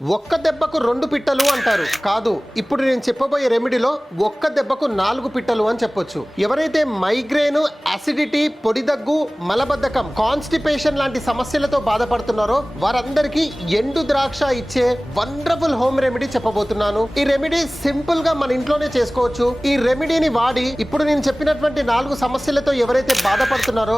ఒక్క దెబ్బకు రెండు పిట్టలు అంటారు. కాదు ఇప్పుడు నేను చెప్పబోయే రెమెడీలో ఒక్క దెబ్బకు నాలుగు పిట్టలు అని చెప్పొచ్చు. ఎవరైతే మైగ్రేన్ అసిడిటీ పొడి దగ్గు మలబద్ధకం కాన్స్టిపేషన్ లాంటి సమస్యలతో బాధపడుతున్నారో వారందరికీ ఎండు ద్రాక్ష ఇచ్చే వండర్ఫుల్ హోమ్ రెమెడీ చెప్పబోతున్నాను. ఈ రెమెడీ సింపుల్గా మన ఇంట్లోనే చేసుకోవచ్చు. ఈ రెమెడీని వాడి ఇప్పుడు నేను చెప్పినటువంటి నాలుగు సమస్యలతో ఎవరైతే బాధపడుతున్నారో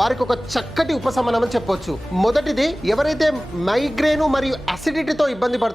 వారికి ఒక చక్కటి ఉపశమనం అని చెప్పొచ్చు. మొదటిది ఎవరైతే మైగ్రేన్ మరియు అసిడిటీతో ఇబ్బంది పడుతున్నారో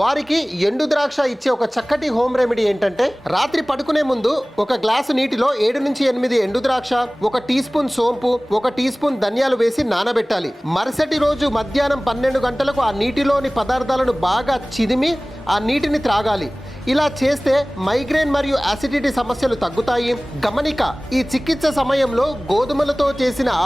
వారికి ఎండు ద్రాక్ష ఇచ్చే ఒక చక్కటి హోమ్ రెమెడీ ఏంటంటే రాత్రి పడుకునే ముందు ఒక గ్లాసు నీటిలో ఏడు నుంచి ఎనిమిది ఎండు ద్రాక్ష ఒక టీ స్పూన్ సోంపు ఒక టీ స్పూన్ ధనియాలు వేసి నానబెట్టాలి. మరుసటి రోజు మధ్యాహ్నం పన్నెండు గంటలకు ఆ నీటిలోని పదార్థాలను బాగా చిదిమి ఆ నీటిని త్రాగాలి. ఇలా చేస్తే మైగ్రేన్ మరియు యాసిడిటీ సమస్యలు తగ్గుతాయి. గమనిక ఈ చికిత్స సమయంలో గోధుమలతో చేసిన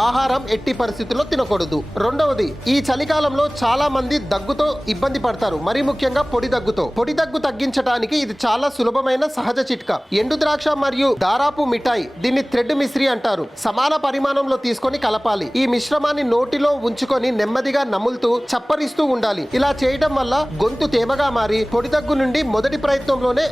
ఆహారం ఎట్టి పరిస్థితుల్లో తినకూడదు. రెండవది ఈ చలికాలంలో చాలా మంది దగ్గుతో ఇబ్బంది పడతారు. మరి ముఖ్యంగా పొడి దగ్గుతో. పొడి దగ్గు తగ్గించడానికి ఇది చాలా సులభమైన సహజ చిట్కా. ఎండు ద్రాక్ష మరియు దారాపు మిఠాయి దీన్ని థ్రెడ్ మిశ్రీ అంటారు. సమాన పరిమాణంలో తీసుకొని కలపాలి. ఈ మిశ్రమాన్ని నోటిలో ఉంచుకొని నెమ్మదిగా నములుతూ చప్పరిస్తూ ఉండాలి. ఇలా చేయడం వల్ల గొంతు తేమగా మారి పొడి దగ్గు నుండి మొదటి ప్రయత్నం జీవితంలోనే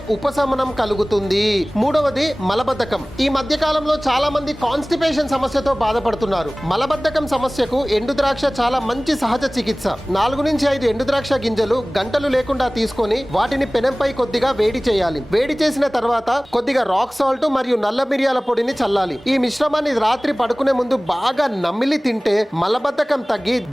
ఉపశమనం కలుగుతుంది. మూడవది మలబద్ధకం. ఈ మధ్య కాలంలో చాలా మంది కాన్స్టిపేషన్ సమస్యతో బాధపడుతున్నారు. మలబద్ధకం సమస్యకు ఎండు ద్రాక్ష చాలా మంచి సహజ చికిత్స. నాలుగు నుంచి ఐదు ఎండు ద్రాక్ష గింజలు గంటలు లేకుండా తీసుకొని వాటిని పెనంపై కొద్దిగా వేడి చేయాలి. వేడి చేసిన తర్వాత కొద్దిగా రాక్ సాల్ట్ మరియు నల్ల మిరియాల పొడిని చల్లాలి. ఈ మిశ్రమాన్ని రాత్రి పడుకునే ముందు బాగా నమిలి తింటే మలబద్ధకం తగ్గి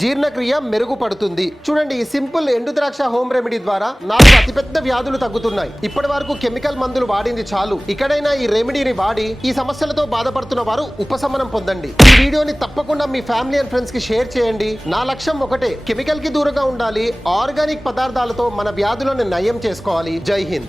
జీర్ణక్రియ మెరుగుపడుతుంది. చూడండి ఈ సింపుల్ ఎండు ద్రాక్ష హోమ్ రెమెడీ ద్వారా నాలుగు అతిపెద్ద వ్యాధులు తగ్గుతున్నాయి. ఇప్పటి వరకు కెమికల్ మందులు వాడింది చాలు. ఇక్కడైనా ఈ రెమెడీని వాడి ఈ సమస్యలతో బాధపడుతున్న వారు ఉపశమనం పొందండి. ఈ వీడియోని తప్పకుండా మీ ఫ్యామిలీ అండ్ ఫ్రెండ్స్కి షేర్ చేయండి. నా లక్ష్యం ఒకటే కెమికల్కి దూరంగా ఉండాలి ఆర్గానిక్ పదార్థాలతో మన వ్యాధులను నయం చేసుకోవాలి. జై హింద్.